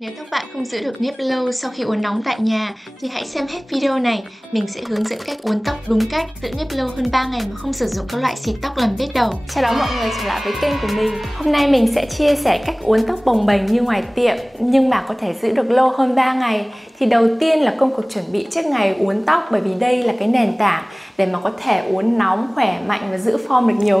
Nếu các bạn không giữ được nếp lâu sau khi uốn nóng tại nhà thì hãy xem hết video này. Mình sẽ hướng dẫn cách uốn tóc đúng cách, giữ nếp lâu hơn 3 ngày mà không sử dụng các loại xịt tóc làm vết đầu. Chào đón mọi người trở lại với kênh của mình. Hôm nay mình sẽ chia sẻ cách uốn tóc bồng bềnh như ngoài tiệm nhưng mà có thể giữ được lâu hơn 3 ngày. Thì đầu tiên là công cuộc chuẩn bị trước ngày uốn tóc bởi vì đây là cái nền tảng để mà có thể uốn nóng, khỏe mạnh và giữ form được nhiều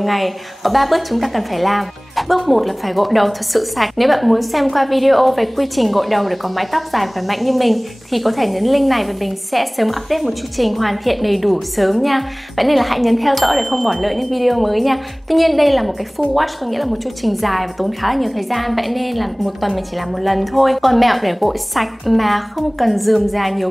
ngày. Có ba bước chúng ta cần phải làm. Bước 1 là phải gội đầu thật sự sạch. Nếu bạn muốn xem qua video về quy trình gội đầu để có mái tóc dài khỏe mạnh như mình, thì có thể nhấn link này và mình sẽ sớm update một chương trình hoàn thiện đầy đủ sớm nha. Vậy nên là hãy nhấn theo dõi để không bỏ lỡ những video mới nha. Tuy nhiên, đây là một cái full wash, có nghĩa là một chương trình dài và tốn khá là nhiều thời gian vậy nên là một tuần mình chỉ làm một lần thôi. Còn mẹo để gội sạch mà không cần dườm dài nhiều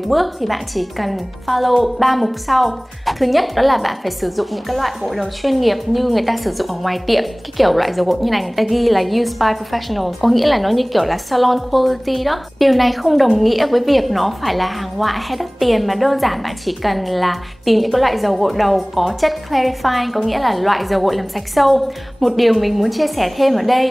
bước thì bạn chỉ cần follow ba mục sau. Thứ nhất đó là bạn phải sử dụng những cái loại gội đầu chuyên nghiệp như người ta sử dụng ở ngoài tiệm. Cái kiểu loại dầu gội như này người ta ghi là used by professional. Có nghĩa là nó như kiểu là salon quality đó. Điều này không đồng nghĩa với việc nó phải là hàng ngoại hay đắt tiền, mà đơn giản bạn chỉ cần là tìm những cái loại dầu gội đầu có chất clarifying, có nghĩa là loại dầu gội làm sạch sâu. Một điều mình muốn chia sẻ thêm ở đây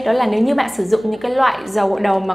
đó là nếu như bạn sử dụng những cái loại dầu gội đầu mà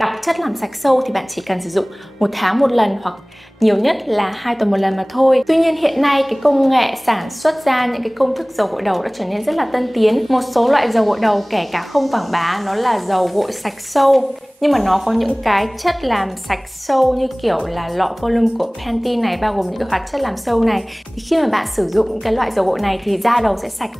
đặc chất làm sạch sâu thì bạn chỉ cần sử dụng một tháng một lần hoặc nhiều nhất là hai tuần một lần mà thôi. Tuy nhiên hiện nay cái công nghệ sản xuất ra những cái công thức dầu gội đầu đã trở nên rất là tân tiến. Một số loại dầu gội đầu kể cả không quảng bá, nó là dầu gội sạch sâu nhưng mà nó có những cái chất làm sạch sâu như kiểu là lọ volume của Pantene này, bao gồm những cái hoạt chất làm sâu này thì khi mà bạn sử dụng cái loại dầu gội này thì da đầu sẽ sạch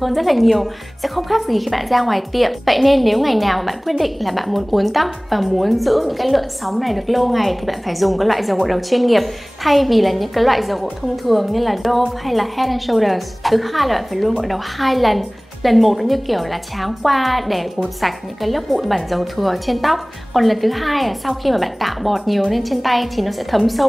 hơn rất là nhiều, sẽ không khác gì khi bạn ra ngoài tiệm vậy nên nếu ngày nào bạn quyết định là bạn muốn uốn tóc và muốn giữ những cái lượn sóng này được lâu ngày thì bạn phải dùng các loại dầu gội đầu chuyên nghiệp. Thay vì là những cái loại dầu gội thông thường như là Dove hay là Head and Shoulders, thứ hai là bạn phải luôn gội đầu hai lần. Lần một nó như kiểu là tráng qua để gột sạch những cái lớp bụi bẩn dầu thừa trên tóc. Còn lần thứ hai là sau khi mà bạn tạo bọt nhiều lên trên tay thì nó sẽ thấm sâu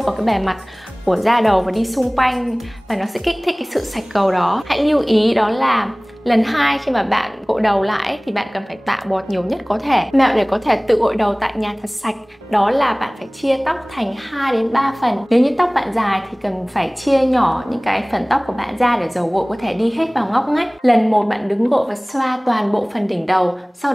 vào cái bề mặt của da đầu và đi xung quanh và nó sẽ kích thích cái sự sạch cầu đó. Hãy lưu ý đó là Lần hai khi mà bạn gội đầu lại thì bạn cần phải tạo bọt nhiều nhất có thể. Mẹo để có thể tự gội đầu tại nhà thật sạch đó là bạn phải chia tóc thành 2 đến 3 phần. Nếu như tóc bạn dài thì cần phải chia nhỏ những cái phần tóc của bạn ra để dầu gội có thể đi hết vào ngóc ngách. Lần một bạn đứng gội và xoa toàn bộ phần đỉnh đầu, sau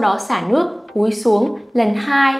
đó xả nước, cúi xuống. Lần hai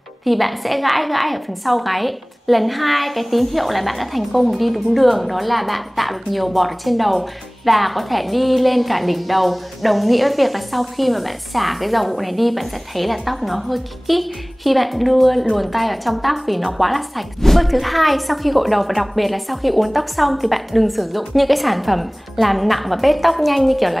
thì bạn sẽ gãi gãi ở phần sau gáy lần hai cái tín hiệu là bạn đã thành công đi đúng đường đó là bạn tạo được nhiều bọt ở trên đầu và có thể đi lên cả đỉnh đầu. Đồng nghĩa với việc là sau khi mà bạn xả cái dầu gội này đi, bạn sẽ thấy là tóc nó hơi kít kít khi bạn đưa luồn tay vào trong tóc vì nó quá là sạch. Bước thứ hai, sau khi gội đầu và đặc biệt là sau khi uốn tóc xong thì bạn đừng sử dụng những cái sản phẩm làm nặng và bết tóc nhanh như kiểu là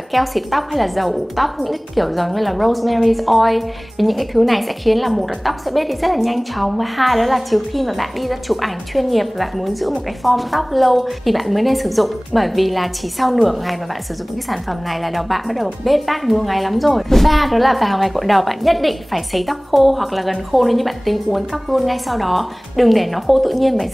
keo xịt tóc hay là dầu ủ tóc, những cái kiểu dầu như là rosemary's oil. Thì những cái thứ này sẽ khiến là một là tóc sẽ bết đi rất là nhanh chóng và hai đó là trừ khi mà bạn đi ra chụp ảnh chuyên nghiệp và bạn muốn giữ một cái form tóc lâu thì bạn mới nên sử dụng. Bởi vì là chỉ sau nửa ngày mà bạn sử dụng cái sản phẩm này là đầu bạn bắt đầu bết bát mưa ngày lắm rồi. Thứ ba đó là vào ngày cội đầu bạn nhất định phải sấy tóc khô hoặc là gần khô nếu như bạn tính uốn tóc luôn ngay sau đó. Đừng để nó khô tự nhiên bởi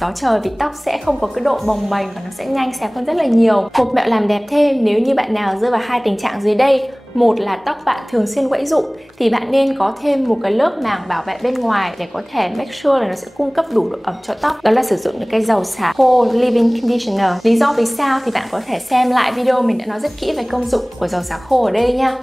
gió trời vì tóc sẽ không có cái độ bồng bềnh và nó sẽ nhanh xẹp hơn rất là nhiều. Một mẹo làm đẹp thêm nếu như bạn nào rơi vào hai tình trạng dưới đây một là tóc bạn thường xuyên quẫy rụng, thì bạn nên có thêm một cái lớp màng bảo vệ bên ngoài để có thể make sure là nó sẽ cung cấp đủ độ ẩm cho tóc. Đó là sử dụng những cái dầu xả khô leave-in conditioner. Lý do vì sao thì bạn có thể xem lại video mình đã nói rất kỹ về công dụng của dầu xả khô ở đây nha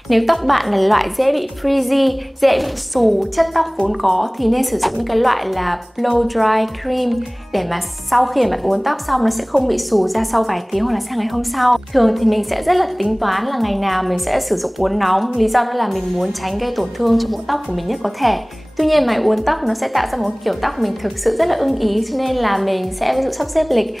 nếu tóc bạn là loại dễ bị frizzy, dễ bị xù, chất tóc vốn có thì nên sử dụng những cái loại là blow dry cream để mà sau khi bạn uốn tóc xong nó sẽ không bị xù ra sau vài tiếng hoặc là sang ngày hôm sau. Thường thì mình sẽ rất là tính toán là ngày nào mình sẽ sử dụng uốn nóng, lý do đó là mình muốn tránh gây tổn thương cho bộ tóc của mình nhất có thể. Tuy nhiên máy uốn tóc nó sẽ tạo ra một kiểu tóc mình thực sự rất là ưng ý cho nên là mình sẽ ví dụ sắp xếp lịch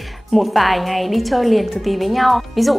một vài ngày đi chơi liền từ tí với nhau. Ví dụ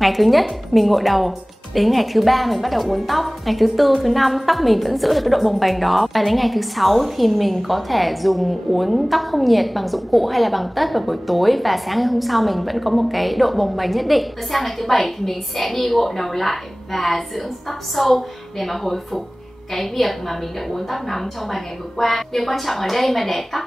ngày thứ nhất mình gội đầu đến ngày thứ ba mình bắt đầu uốn tóc. Ngày thứ tư, thứ năm, tóc mình vẫn giữ được cái độ bồng bềnh đó. Và đến ngày thứ sáu thì mình có thể dùng uốn tóc không nhiệt bằng dụng cụ hay là bằng tất vào buổi tối. Và sáng ngày hôm sau mình vẫn có một cái độ bồng bềnh nhất định. Và sang ngày thứ bảy thì mình sẽ đi gội đầu lại và dưỡng tóc sâu để mà hồi phục cái việc mà mình đã uốn tóc nóng trong vài ngày vừa qua. Điều quan trọng ở đây mà để tóc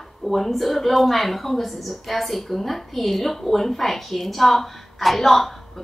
uốn giữ được lâu ngày mà không cần sử dụng keo xịt cứng ngắt thì lúc uốn phải khiến cho cái lọn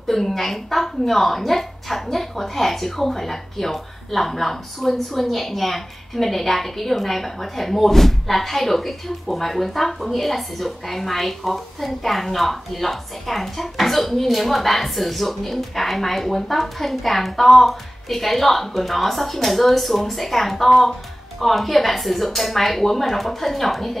từng nhánh tóc nhỏ nhất, chặt nhất có thể, chứ không phải là kiểu lỏng lỏng, suôn suôn nhẹ nhàng. Thì mình để đạt được cái điều này, bạn có thể, một là thay đổi kích thước của máy uốn tóc, có nghĩa là sử dụng cái máy có thân càng nhỏ thì lọn sẽ càng chắc. Ví dụ như nếu mà bạn sử dụng những cái máy uốn tóc thân càng to, thì cái lọn của nó sau khi mà rơi xuống sẽ càng to. Còn khi mà bạn sử dụng cái máy uốn mà nó có thân nhỏ như thế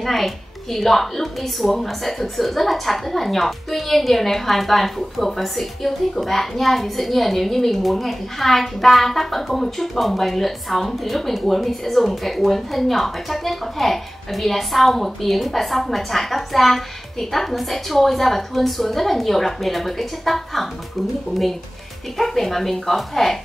này thì lọn lúc đi xuống nó sẽ thực sự rất là chặt, rất là nhỏ. Tuy nhiên điều này hoàn toàn phụ thuộc vào sự yêu thích của bạn nha. Ví dụ như là nếu như mình muốn ngày thứ hai, thứ ba tóc vẫn có một chút bồng bềnh lượn sóng thì lúc mình uốn mình sẽ dùng cái uốn thân nhỏ và chắc nhất có thể. Bởi vì là sau một tiếng và sau khi mà trải tóc ra thì tóc nó sẽ trôi ra và thuôn xuống rất là nhiều, đặc biệt là với cái chất tóc thẳng và cứng như của mình. Thì cách để mà mình có thể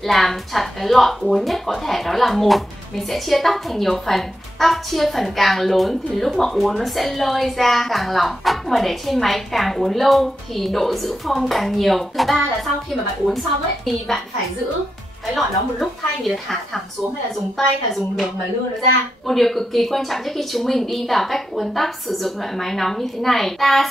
làm chặt cái lọn uốn nhất có thể đó là một mình sẽ chia tóc thành nhiều phần. Tóc chia phần càng lớn thì lúc mà uốn nó sẽ lơi ra càng lỏng. Tóc mà để trên máy càng uốn lâu thì độ giữ form càng nhiều. Thứ ba là sau khi mà bạn uốn xong ấy, thì bạn phải giữ cái lọn đó một lúc thay vì là thả thẳng xuống hay là dùng tay hay là dùng lược mà lưa nó ra. Một điều cực kỳ quan trọng trước khi chúng mình đi vào cách uốn tóc sử dụng loại máy nóng như thế này. Ta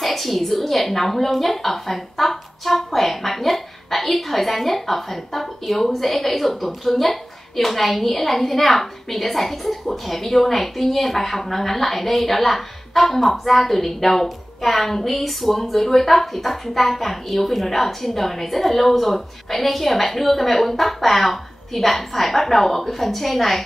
sẽ chỉ giữ nhiệt nóng lâu nhất ở phần tóc chóc khỏe mạnh nhất và ít thời gian nhất ở phần tóc yếu dễ gãy rụng tổn thương nhất. Điều này nghĩa là như thế nào? Mình đã giải thích rất cụ thể video này, Tuy nhiên bài học nó ngắn lại ở đây, đó là tóc mọc ra từ đỉnh đầu, càng đi xuống dưới đuôi tóc thì tóc chúng ta càng yếu vì nó đã ở trên đời này rất là lâu rồi. Vậy nên khi mà bạn đưa cái máy uốn tóc vào thì bạn phải bắt đầu ở cái phần trên này,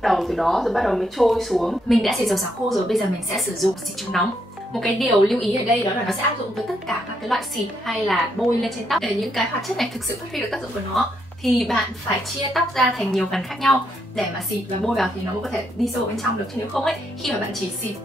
đầu từ đó rồi bắt đầu mới trôi xuống. Mình đã xịt dầu xả khô rồi, bây giờ mình sẽ sử dụng xịt chống nóng. Một cái điều lưu ý ở đây đó là nó sẽ áp dụng với tất cả các cái loại xịt hay là bôi lên trên tóc. Để những cái hoạt chất này thực sự phát huy được tác dụng của nó thì bạn phải chia tóc ra thành nhiều phần khác nhau. Để mà xịt và bôi vào thì nó mới có thể đi sâu bên trong được, chứ nếu không ấy, khi mà bạn chỉ xịt,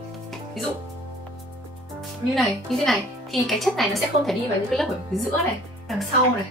ví dụ như này, như thế này, thì cái chất này nó sẽ không thể đi vào những cái lớp ở phía giữa này, đằng sau này.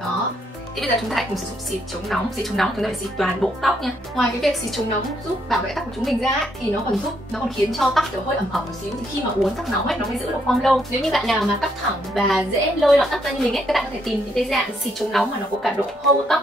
Đó thì bây giờ chúng ta hãy cùng sử dụng xịt chống nóng. Xịt chống nóng chúng ta phải xịt toàn bộ tóc nha. Ngoài cái việc xịt chống nóng giúp bảo vệ tóc của chúng mình ra thì nó còn giúp, nó còn khiến cho tóc kiểu hơi ẩm ẩm một xíu. Thì khi mà uốn tóc nóng ấy, nó mới giữ được form lâu. Nếu như bạn nào mà tóc thẳng và dễ lôi lọn tóc ra như mình ấy, các bạn có thể tìm những cái dạng xịt chống nóng mà nó có cả độ hô tóc.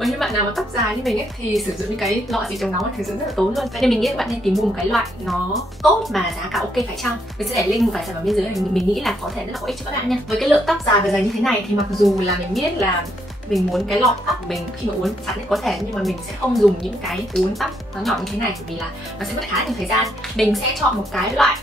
Với những bạn nào mà tóc dài như mình ấy thì sử dụng những cái lọ gì chống nóng thì sử dụng rất là tốn luôn. Vậy nên mình nghĩ các bạn nên tìm mua một cái loại nó tốt mà giá cả ok phải chăng? Mình sẽ để link một vài sản phẩm bên dưới này mình, mình nghĩ là có thể rất là có ích cho các bạn nha. Với cái lượng tóc dài và dày như thế này thì mặc dù là mình biết là mình muốn cái lọn tóc của mình khi mà uốn sẵn có thể nhưng mà mình sẽ không dùng những cái uốn tóc nó nhỏ như thế này vì là nó sẽ mất khá nhiều thời gian. Mình sẽ chọn một cái loại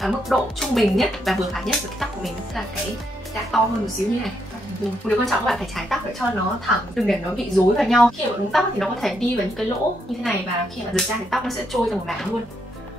ở mức độ trung bình nhất và vừa phải nhất với cái tóc của mình sẽ là cái da to hơn một xíu như này một điều quan trọng các bạn phải chải tóc để cho nó thẳng, đừng để nó bị rối vào nhau. Khi mà đúng tóc thì nó có thể đi vào những cái lỗ như thế này và khi mà giật ra thì tóc nó sẽ trôi ra một mảng luôn.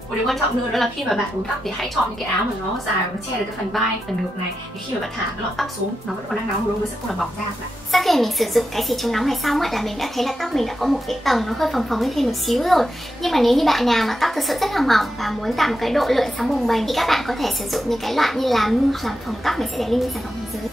Một điều quan trọng nữa đó là khi mà bạn uốn tóc thì hãy chọn những cái áo mà nó dài và nó che được cái phần vai, phần ngực này. Thì khi mà bạn thả cái lọn tóc xuống, nó vẫn còn đang nóng, đúng nó sẽ không làm bỏng da bạn. Sau khi mình sử dụng cái xịt chống nóng này xong ấy là mình đã thấy là tóc mình đã có một cái tầng nó hơi phồng phồng lên thêm một xíu rồi. Nhưng mà nếu như bạn nào mà tóc thực sự rất là mỏng và muốn tạo một cái độ lượn sóng bồng bềnh thì các bạn có thể sử dụng những cái loại như là mousse làm phồng tóc, mình sẽ để link sản phẩm bên dưới.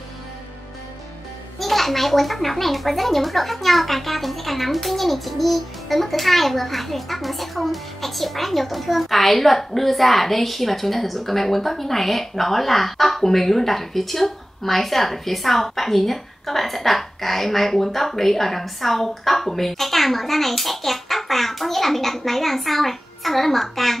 Máy uốn tóc nóng này nó có rất là nhiều mức độ khác nhau, càng cao thì nó sẽ càng nóng. Tuy nhiên mình chỉ đi tới mức thứ hai là vừa phải thôi tóc nó sẽ không phải chịu quá nhiều tổn thương. Cái luật đưa ra ở đây khi mà chúng ta sử dụng cái máy uốn tóc như này ấy, đó là tóc của mình luôn đặt ở phía trước, máy sẽ đặt ở phía sau. Bạn nhìn nhé, các bạn sẽ đặt cái máy uốn tóc đấy ở đằng sau tóc của mình. Cái càng mở ra này sẽ kẹp tóc vào, có nghĩa là mình đặt máy đằng sau này, sau đó là mở càng,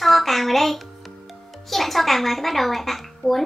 cho càng vào đây. Khi bạn cho càng vào thì bắt đầu lại bạn uốn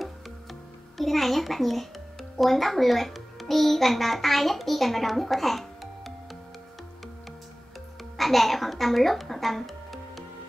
như thế này nhé, bạn nhìn này, uốn tóc một lượt đi gần vào tai nhất, đi gần vào đầu nhất có thể. Bạn để khoảng tầm một lúc, khoảng tầm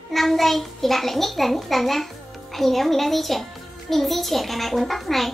5 giây thì bạn lại nhích dần nhích dần ra. Bạn nhìn thấy không? Mình đang di chuyển. Mình di chuyển cái máy uốn tóc này.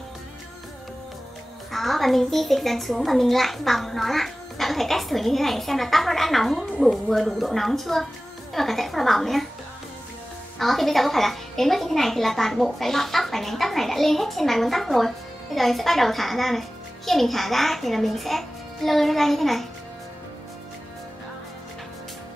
Đó, và mình di dịch dần xuống và mình lại vòng nó lại. Bạn có thể test thử như thế này xem là tóc nó đã nóng đủ vừa đủ độ nóng chưa? Nhưng mà cẩn thận không là bỏng nữa nha. Đó thì bây giờ có phải là đến mức như thế này thì là toàn bộ cái lọn tóc và nhánh tóc này đã lên hết trên máy uốn tóc rồi. Bây giờ sẽ bắt đầu thả ra này khi mình thả ra thì là mình sẽ lơ nó ra như thế này.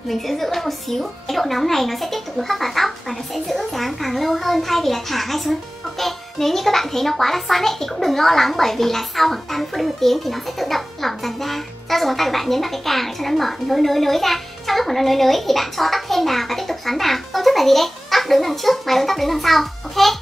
Mình sẽ giữ nó một xíu. Cái độ nóng này nó sẽ tiếp tục được hấp vào tóc và nó sẽ giữ dáng càng lâu hơn thay vì là thả ngay xuống. Ok, nếu như các bạn thấy nó quá là xoăn ấy thì cũng đừng lo lắng bởi vì là sau khoảng 80 phút đến một tiếng thì nó sẽ tự động lỏng dần ra. Cho dùng tay của bạn nhấn vào cái càng để cho nó mở nới nới nới ra. Trong lúc mà nó nới nới thì bạn cho tóc thêm vào và tiếp tục xoắn vào. Công thức là gì đây? Tóc đứng đằng trước, máy uốn tóc đứng đằng sau. Ok?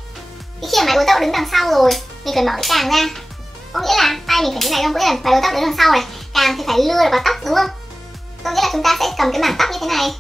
Thì khi mà máy uốn tóc đứng đằng sau rồi, mình cần mở cái càng ra. Có nghĩa là tay mình phải như này không? Có nghĩa là phải đầu tóc đứng đằng sau này, càng thì phải lưa được vào tóc, đúng không? Có nghĩa là chúng ta sẽ cầm cái mảng tóc như thế này.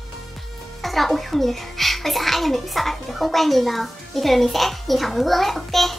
Sau đó, ui, không nhìn được. Hơi sợ hãi nha mình cũng sợ, thì không quen nhìn vào. Bình thường là mình sẽ nhìn thẳng vào gương ấy, ok.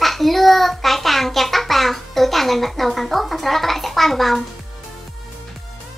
Bạn lưa cái càng kẹp tóc vào tới càng gần mặt đầu càng tốt sau đó là các bạn sẽ quay một vòng.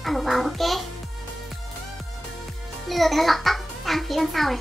Quay một vòng, ok. Lưa cái lọn tóc sang phía đằng sau này.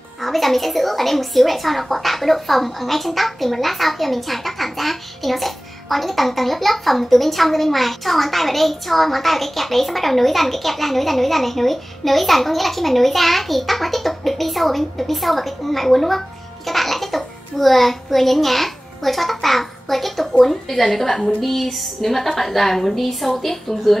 Đó, bây giờ mình sẽ giữ ở đây một xíu để cho nó có tạo cái độ phồng ở ngay chân tóc. Thì một lát sau khi mà mình trải tóc thẳng ra, thì nó sẽ có những cái tầng tầng lớp lớp phồng từ bên trong ra bên ngoài. Cho ngón tay vào đây, cho ngón tay vào cái kẹp đấy, xong bắt đầu nối dần cái kẹp ra, nối dần nối dần này, nối nối dần. Có nghĩa là khi mà nối ra thì tóc nó tiếp tục được đi sâu vào bên được đi sâu vào cái mái uốn, đúng không? Thì các bạn lại tiếp tục vừa vừa nhấn nhá, vừa cho tóc vào, vừa tiếp tục uốn. Bây giờ nếu các bạn muốn đi nếu mà tóc bạn dài muốn đi sâu tiếp xuống dưới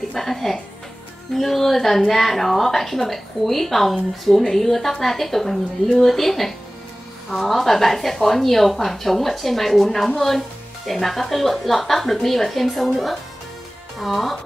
thì các bạn có thể lưa dần ra. Đó, bạn khi mà bạn cúi vòng xuống để lưa tóc ra, tiếp tục và nhìn lưa tiếp này. Đó, và bạn sẽ có nhiều khoảng trống ở trên mái uốn nóng hơn để mà các cái lọn lọn tóc được đi vào thêm sâu nữa đó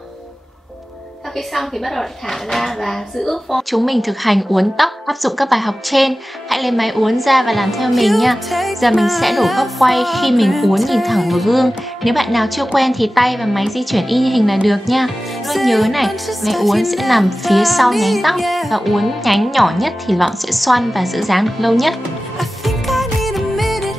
sau khi xong thì bắt đầu lại thả ra và giữ form Chúng mình thực hành uốn tóc áp dụng các bài học trên. Hãy lấy máy uốn ra và làm theo mình nha. Giờ mình sẽ đổ góc quay khi mình uốn nhìn thẳng vào gương. Nếu bạn nào chưa quen thì tay và máy di chuyển y như hình là được nha. Luôn nhớ này, máy uốn sẽ nằm phía sau nhánh tóc và uốn nhánh nhỏ nhất thì lọn sẽ xoăn và giữ dáng được lâu nhất.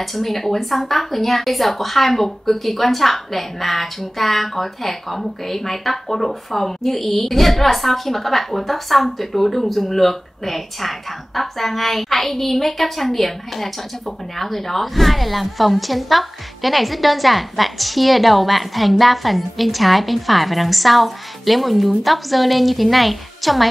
Là chúng mình đã uốn xong tóc rồi nha. Bây giờ có hai mục cực kỳ quan trọng để mà chúng ta có thể có một cái mái tóc có độ phồng như ý. Thứ nhất đó là sau khi mà các bạn uốn tóc xong tuyệt đối đừng dùng lược để trải thẳng tóc ra ngay. Hãy đi make up trang điểm hay là chọn trang phục quần áo rồi đó. Thứ hai là làm phồng trên tóc. Cái này rất đơn giản. Bạn chia đầu bạn thành 3 phần Bên trái, bên phải và đằng sau. Lấy một nhún tóc dơ lên như thế này cho máy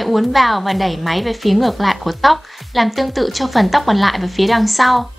uốn vào và đẩy máy về phía ngược lại của tóc làm tương tự cho phần tóc còn lại về phía đằng sau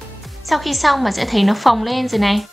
sau khi xong mà sẽ thấy nó phồng lên rồi này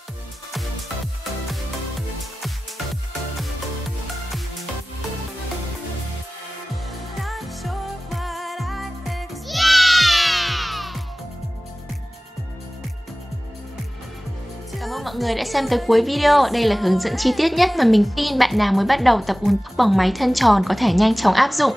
Cảm ơn mọi người đã xem tới cuối video. Đây là hướng dẫn chi tiết nhất mà mình tin bạn nào mới bắt đầu tập uốn tóc bằng máy thân tròn có thể nhanh chóng áp dụng.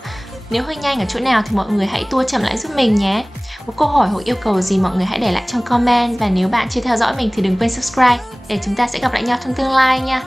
Nếu hơi nhanh ở chỗ nào thì mọi người hãy tua chậm lại giúp mình nhé. Một câu hỏi hoặc yêu cầu gì mọi người hãy để lại trong comment và nếu bạn chưa theo dõi mình thì đừng quên subscribe để chúng ta sẽ gặp lại nhau trong tương lai nha.